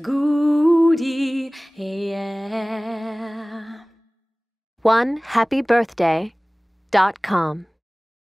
Goody, yeah. One happy birthday dot com.